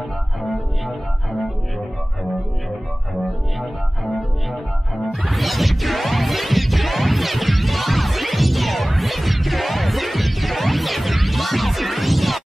よいしょ。